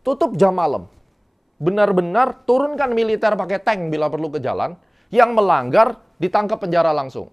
tutup jam malam. Benar-benar turunkan militer pakai tank bila perlu ke jalan, yang melanggar ditangkap penjara langsung.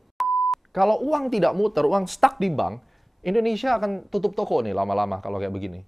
Kalau uang tidak muter, uang stuck di bank, Indonesia akan tutup toko nih lama-lama kalau kayak begini.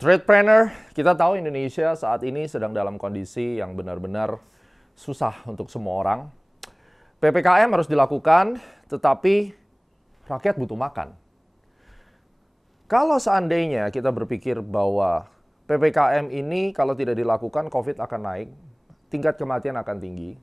Tradepreneur, kita tahu Indonesia saat ini sedang dalam kondisi yang benar-benar susah untuk semua orang. PPKM harus dilakukan, tetapi rakyat butuh makan. Kalau seandainya kita berpikir bahwa PPKM ini kalau tidak dilakukan COVID akan naik, tingkat kematian akan tinggi.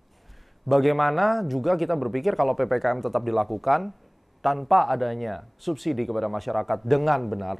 Bagaimana juga kita berpikir kalau PPKM tetap dilakukan tanpa adanya subsidi kepada masyarakat dengan benar,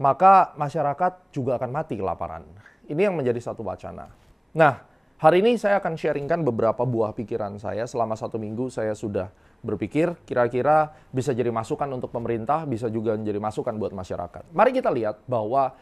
maka masyarakat juga akan mati kelaparan. Ini yang menjadi satu wacana. Nah, hari ini saya akan sharingkan beberapa buah pikiran saya. Selama satu minggu saya sudah berpikir kira-kira bisa jadi masukan untuk pemerintah, bisa juga menjadi masukan buat masyarakat. Mari kita lihat bahwa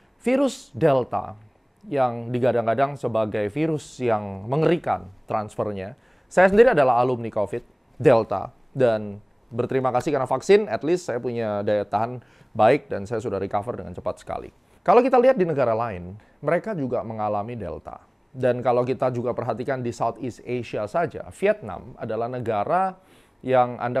virus Delta yang digadang-gadang sebagai virus yang mengerikan transfernya. Saya sendiri adalah alumni COVID Delta dan berterima kasih karena vaksin, at least saya punya daya tahan baik dan saya sudah recover dengan cepat sekali. Kalau kita lihat di negara lain, mereka juga mengalami delta. Dan kalau kita juga perhatikan di Southeast Asia saja, Vietnam adalah negara yang Anda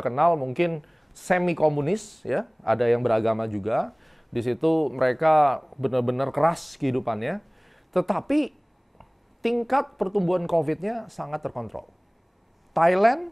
kenal mungkin semi komunis ya, ada yang beragama juga. Di situ mereka benar-benar keras kehidupannya. Tetapi tingkat pertumbuhan COVID-nya sangat terkontrol. Thailand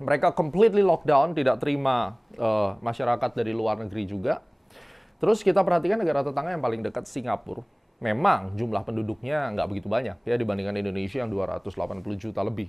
mereka completely lockdown, tidak terima uh, masyarakat dari luar negeri juga. Terus kita perhatikan negara tetangga yang paling dekat Singapura. Memang jumlah penduduknya nggak begitu banyak ya dibandingkan Indonesia yang 280 juta lebih.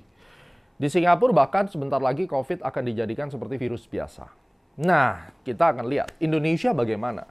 Di Singapura bahkan sebentar lagi COVID akan dijadikan seperti virus biasa. Nah, kita akan lihat Indonesia bagaimana.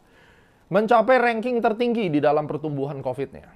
Mencapai ranking tertinggi di dalam pertumbuhan COVID-nya.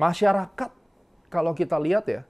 Masyarakat, kalau kita lihat ya,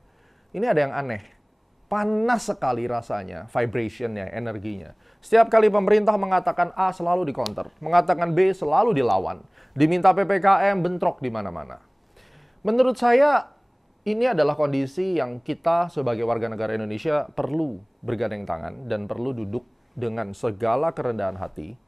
ini ada yang aneh panas sekali rasanya, vibrationnya, energinya. Setiap kali pemerintah mengatakan A selalu di counter, mengatakan B selalu dilawan, diminta PPKM bentrok di mana-mana. Menurut saya ini adalah kondisi yang kita sebagai warga negara Indonesia perlu bergandeng tangan dan perlu duduk dengan segala kerendahan hati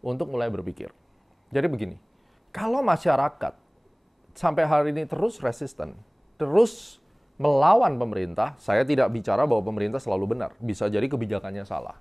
untuk mulai berpikir. Jadi begini, kalau masyarakat sampai hari ini terus resisten, terus melawan pemerintah, saya tidak bicara bahwa pemerintah selalu benar. Bisa jadi kebijakannya salah.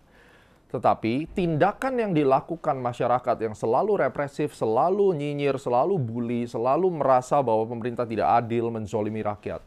Tetapi tindakan yang dilakukan masyarakat yang selalu represif, selalu nyinyir, selalu bully, selalu merasa bahwa pemerintah tidak adil, menzolimi rakyat.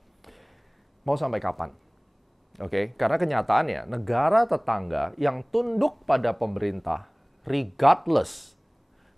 Mau sampai kapan? Oke, okay? karena kenyataannya negara tetangga yang tunduk pada pemerintah, regardless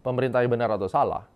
pemerintah yang benar atau salah,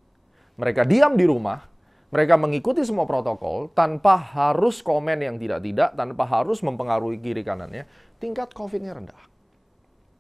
mereka diam di rumah, mereka mengikuti semua protokol tanpa harus komen yang tidak-tidak, tanpa harus mempengaruhi kiri kanannya, tingkat COVID-nya rendah.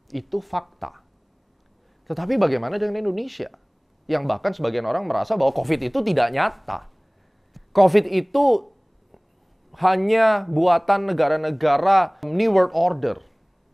Itu fakta. Tetapi bagaimana dengan Indonesia? Yang bahkan sebagian orang merasa bahwa COVID itu tidak nyata. COVID itu hanya buatan negara-negara New World Order.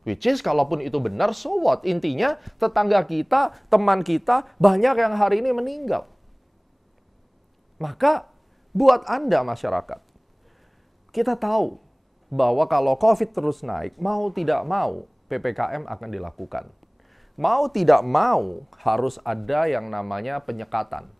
Which is, kalaupun itu benar, so what? Intinya, tetangga kita, teman kita, banyak yang hari ini meninggal. Maka buat Anda masyarakat, kita tahu bahwa kalau COVID terus naik, mau tidak mau PPKM akan dilakukan. Mau tidak mau harus ada yang namanya penyekatan.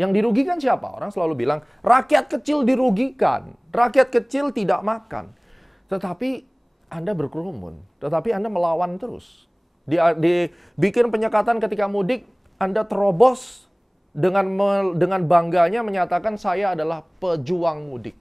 Yang dirugikan siapa? Orang selalu bilang, rakyat kecil dirugikan. Rakyat kecil tidak makan. Tetapi Anda berkerumun. Tetapi Anda melawan terus. Dibikin penyekatan ketika mudik, Anda terobos dengan dengan bangganya menyatakan saya adalah pejuang mudik.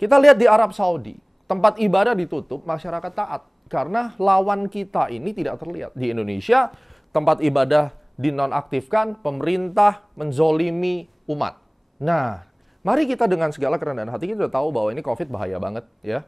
Kita lihat di Arab Saudi, tempat ibadah ditutup, masyarakat taat karena lawan kita ini tidak terlihat. Di Indonesia, tempat ibadah dinonaktifkan, pemerintah menzolimi umat. Nah, mari kita dengan segala kerendahan hati kita sudah tahu bahwa ini COVID bahaya banget ya.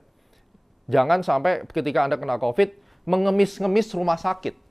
Jangan sampai ketika Anda kena COVID mengemis-ngemis rumah sakit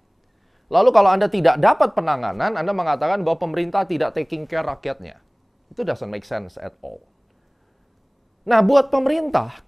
Lalu kalau Anda tidak dapat penanganan, Anda mengatakan bahwa pemerintah tidak taking care rakyatnya. Itu doesn't make sense at all. Nah, buat pemerintah,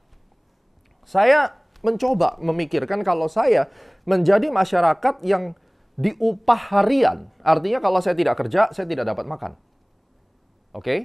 saya mencoba memikirkan kalau saya menjadi masyarakat yang diupah harian. Artinya kalau saya tidak kerja, saya tidak dapat makan. Oke? Okay?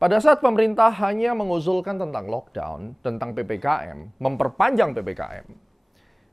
Pada saat pemerintah hanya mengusulkan tentang lockdown, tentang PPKM, memperpanjang PPKM,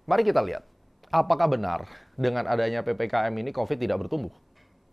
mari kita lihat apakah benar dengan adanya PPKM ini COVID tidak bertumbuh?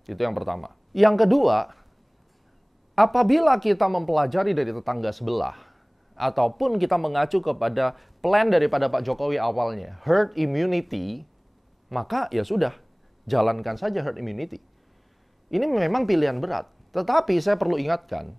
Itu yang pertama. Yang kedua, apabila kita mempelajari dari tetangga sebelah, ataupun kita mengacu kepada plan daripada Pak Jokowi awalnya, herd immunity, maka ya sudah, jalankan saja herd immunity. Ini memang pilihan berat. Tetapi saya perlu ingatkan,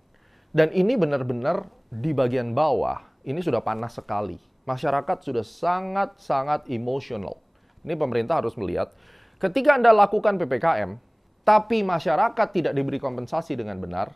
dan ini benar-benar di bagian bawah, ini sudah panas sekali. Masyarakat sudah sangat-sangat emosional. Ini pemerintah harus melihat, ketika Anda lakukan PPKM, tapi masyarakat tidak diberi kompensasi dengan benar,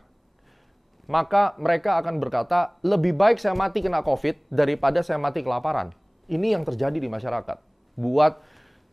maka mereka akan berkata, lebih baik saya mati kena COVID daripada saya mati kelaparan. Ini yang terjadi di masyarakat. Buat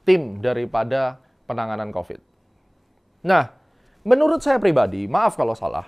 tim daripada penanganan COVID. Nah, menurut saya pribadi, maaf kalau salah,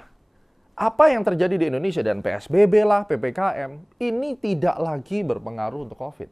apa yang terjadi di Indonesia dan PSBB lah, PPKM, ini tidak lagi berpengaruh untuk COVID.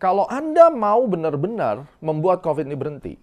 Kalau Anda mau benar-benar membuat COVID ini berhenti,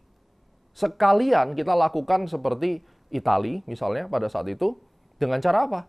sekalian kita lakukan seperti Itali misalnya pada saat itu, dengan cara apa?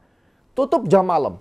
Tutup jam malam.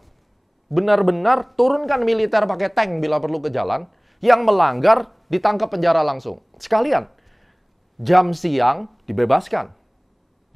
Benar-benar turunkan militer pakai tank bila perlu ke jalan, yang melanggar ditangkap penjara langsung. Sekalian, jam siang dibebaskan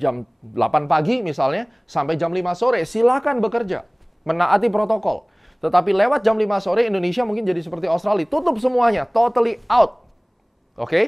jam 8 pagi misalnya sampai jam 5 sore silakan bekerja menaati protokol. Tetapi lewat jam 5 sore Indonesia mungkin jadi seperti Australia, tutup semuanya, totally out. Oke? Okay?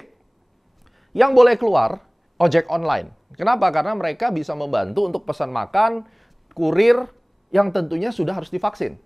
Yang boleh keluar ojek online. Kenapa? Karena mereka bisa membantu untuk pesan makan, kurir yang tentunya sudah harus divaksin.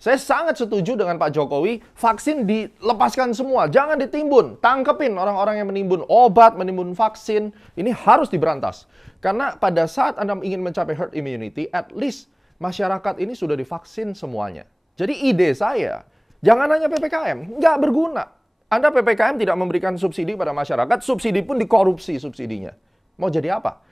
Saya sangat setuju dengan Pak Jokowi, vaksin dilepaskan semua, jangan ditimbun, tangkepin orang-orang yang menimbun obat, menimbun vaksin, ini harus diberantas. Karena pada saat Anda ingin mencapai herd immunity, at least masyarakat ini sudah divaksin semuanya. Jadi ide saya, jangan hanya PPKM, nggak berguna. Anda PPKM tidak memberikan subsidi pada masyarakat, subsidi pun dikorupsi subsidinya. Mau jadi apa?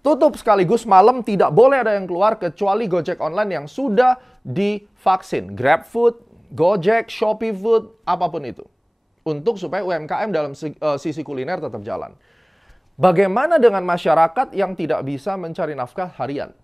Tutup sekaligus malam tidak boleh ada yang keluar kecuali Gojek online yang sudah divaksin. GrabFood, Gojek, Shopee Food, apa pun itu. Untuk supaya UMKM dalam uh, sisi kuliner tetap jalan. Bagaimana dengan masyarakat yang tidak bisa mencari nafkah harian?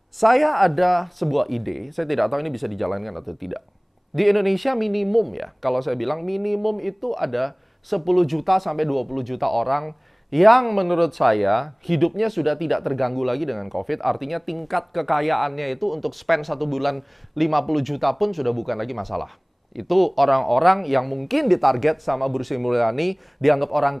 Saya ada sebuah ide, saya tidak tahu ini bisa dijalankan atau tidak. Di Indonesia minimum ya, kalau saya bilang minimum itu ada 10 juta sampai 20 juta orang yang menurut saya hidupnya sudah tidak terganggu lagi dengan COVID. Artinya tingkat kekayaannya itu untuk spend satu bulan 50 juta pun sudah bukan lagi masalah. Itu orang-orang yang mungkin ditarget sama Bu Sri Mulyani dianggap orang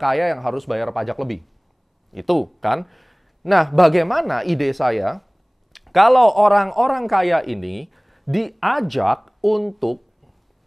kaya yang harus bayar pajak lebih. Itu kan. Nah, bagaimana ide saya kalau orang-orang kaya ini diajak untuk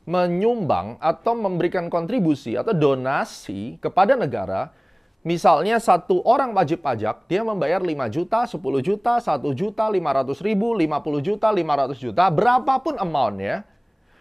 menyumbang atau memberikan kontribusi atau donasi kepada negara Misalnya satu orang wajib pajak, dia membayar 5 juta, 10 juta, 1 juta, 500 ribu, 50 juta, 500 juta, berapapun amount-nya,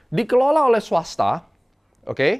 dikelola oleh swasta, oke? Okay?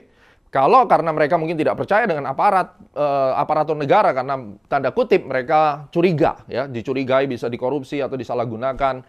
Kalau karena mereka mungkin tidak percaya dengan aparat uh, aparatur negara karena tanda kutip mereka curiga ya, dicurigai bisa dikorupsi atau disalahgunakan.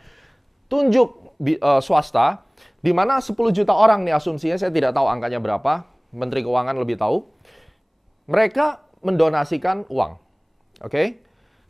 Tunjuk uh, swasta di mana 10 juta orang nih asumsinya saya tidak tahu angkanya berapa, Menteri Keuangan lebih tahu. Mereka mendonasikan uang. Oke?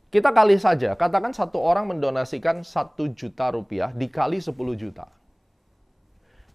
Kita kali saja, katakan satu orang mendonasikan satu juta rupiah dikali 10 juta.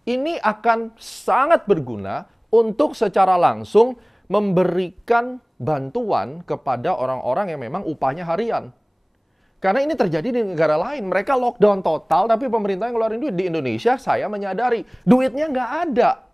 Ini akan sangat berguna untuk secara langsung memberikan bantuan kepada orang-orang yang memang upahnya harian. Karena ini terjadi di negara lain. Mereka lockdown total, tapi pemerintah yang ngeluarin duit. Di Indonesia, saya menyadari, duitnya nggak ada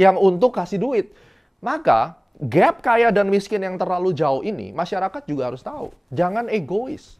yang untuk kasih duit. Maka, gap kaya dan miskin yang terlalu jauh ini, masyarakat juga harus tahu. Jangan egois.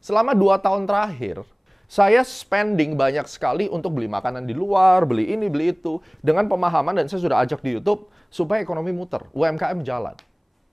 Selama dua tahun terakhir, saya spending banyak sekali untuk beli makanan di luar, beli ini, beli itu. Dengan pemahaman, dan saya sudah ajak di Youtube, supaya ekonomi muter, UMKM jalan.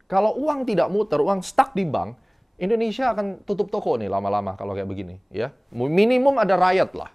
Kalau uang tidak muter, uang stuck di bank, Indonesia akan tutup toko nih lama-lama kalau kayak begini. ya Minimum ada rakyat lah.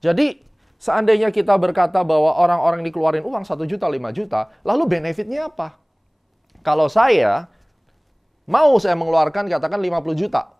Jadi Seandainya kita berkata bahwa orang-orang dikeluarin uang 1 juta, 5 juta, lalu benefitnya apa? Kalau saya mau saya mengeluarkan katakan 50 juta,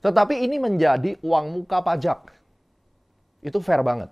tetapi ini menjadi uang muka pajak. Itu fair banget.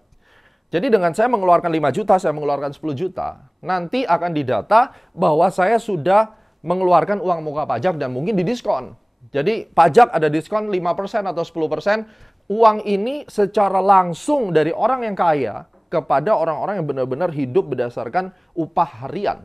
Jadi dengan saya mengeluarkan 5 juta, saya mengeluarkan 10 juta, nanti akan didata bahwa saya sudah mengeluarkan uang muka pajak dan mungkin didiskon. Jadi pajak ada diskon 5% atau 10%, uang ini secara langsung dari orang yang kaya kepada orang-orang yang benar-benar hidup berdasarkan upah harian.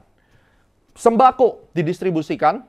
sembako didistribusikan,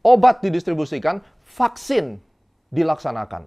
obat didistribusikan, vaksin dilaksanakan.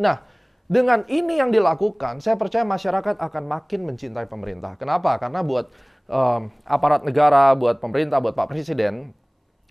Nah, dengan ini yang dilakukan, saya percaya masyarakat akan makin mencintai pemerintah. Kenapa? Karena buat um, aparat negara, buat pemerintah, buat Pak Presiden,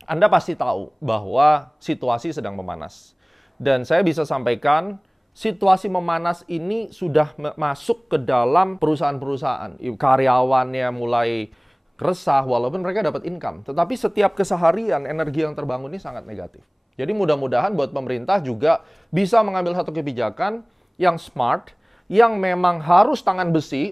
Anda pasti tahu bahwa situasi sedang memanas. Dan saya bisa sampaikan, situasi memanas ini sudah masuk ke dalam perusahaan-perusahaan. Karyawannya mulai resah walaupun mereka dapat income. Tetapi setiap keseharian energi yang terbangun ini sangat negatif. Jadi mudah-mudahan buat pemerintah juga bisa mengambil satu kebijakan yang smart, yang memang harus tangan besi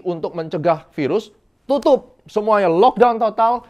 untuk mencegah virus, tutup semuanya lockdown total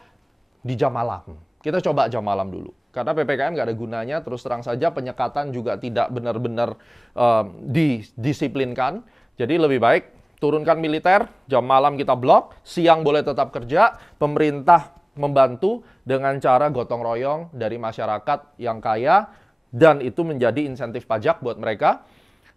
di jam malam. Kita coba jam malam dulu. Karena PPKM nggak ada gunanya, terus terang saja penyekatan juga tidak benar-benar um, didisiplinkan. Jadi lebih baik turunkan militer, jam malam kita blok, siang boleh tetap kerja, pemerintah membantu dengan cara gotong royong dari masyarakat yang kaya, dan itu menjadi insentif pajak buat mereka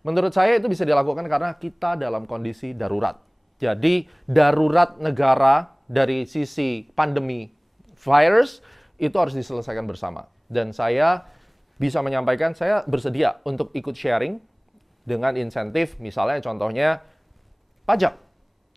Menurut saya itu bisa dilakukan karena kita dalam kondisi darurat. Jadi darurat negara dari sisi pandemi virus itu harus diselesaikan bersama. Dan saya bisa menyampaikan saya bersedia untuk ikut sharing dengan insentif misalnya contohnya pajak.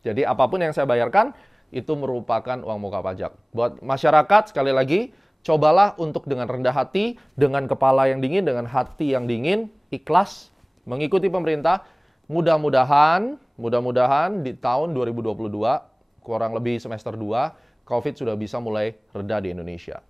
Jadi apa pun yang saya bayarkan itu merupakan uang muka pajak. Buat masyarakat sekali lagi cobalah untuk dengan rendah hati, dengan kepala yang dingin, dengan hati yang dingin, ikhlas mengikuti pemerintah. Mudah-mudahan, mudah-mudahan di tahun 2022, kurang lebih semester 2, COVID sudah bisa mulai reda di Indonesia.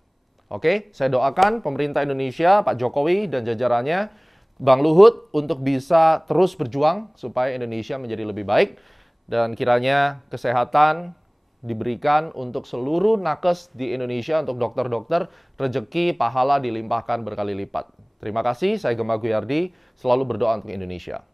Oke, saya doakan pemerintah Indonesia, Pak Jokowi dan jajarannya, Bang Luhut untuk bisa terus berjuang supaya Indonesia menjadi lebih baik dan kiranya kesehatan diberikan untuk seluruh nakes di Indonesia untuk dokter-dokter rezeki pahala dilimpahkan berkali lipat. Terima kasih, saya Gemma Guyardi, selalu berdoa untuk Indonesia.